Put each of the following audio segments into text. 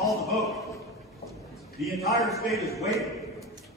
call the vote. The entire state is waiting.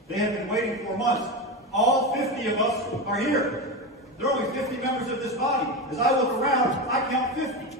They have been waiting for months. All 50 of us are here. There are only 50 members of this body. As I look around, I count 50.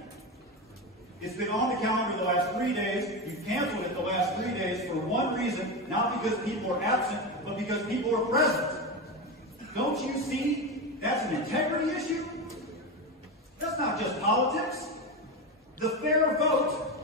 It's been on the calendar the last three days. You canceled it the last three days for one reason, not because people are absent, but because people are present. Don't you see that's an integrity issue? That's not just politics.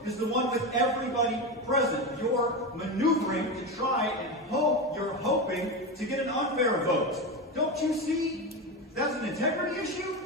Is the one with everybody present. You're maneuvering to try and hope, you're hoping to get an unfair vote. Don't you see that's an integrity issue?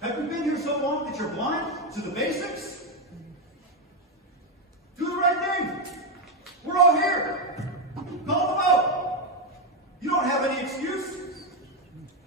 Have you been here so long that you're blind to the basics? Do the right thing. We're all here. Call the vote. You don't have any excuse.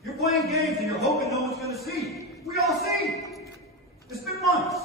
You're playing games and you're hoping no one's going to see. We all see. It's been months.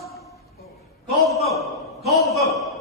Call the vote. Call the vote.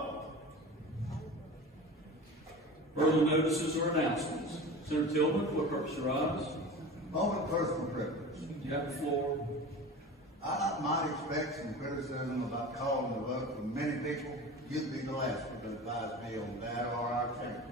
Further notices or announcements? Senator Tillman, for what purpose you rise? Moment personal privilege. You have the floor. I might expect some criticism about calling the vote from many people. You'd be the last to advise me on that or our chamber.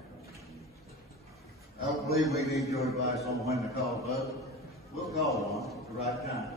I don't believe we need your advice on when to call the vote. We'll call one at the right time.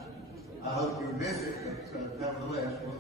I hope you're busy, but uh, nevertheless, we'll.